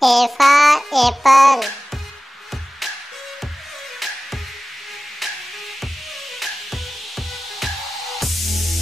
A for apple.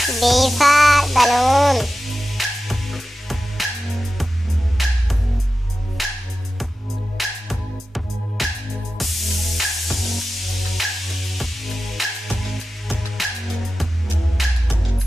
B for balloon.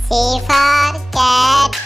C for cat.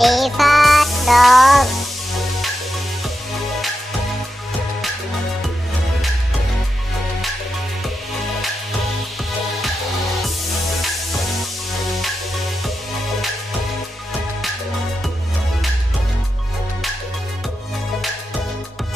D for dog.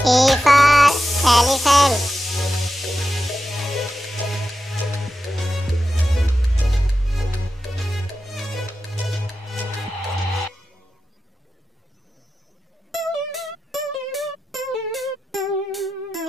E for elephant.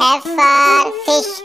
F for fish.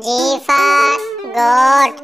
G for goat.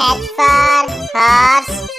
H for horse.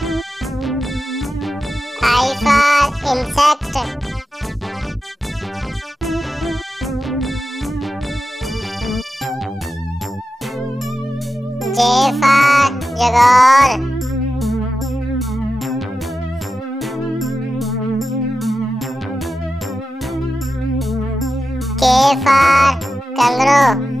K for kangaroo.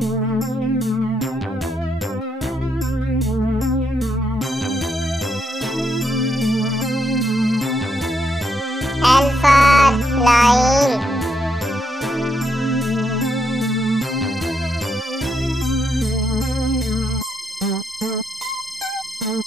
Lời lion.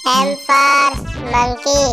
M for monkey.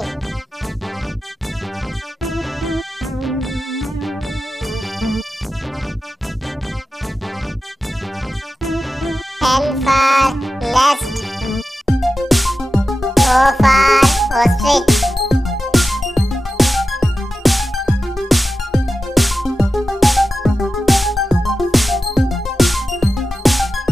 N for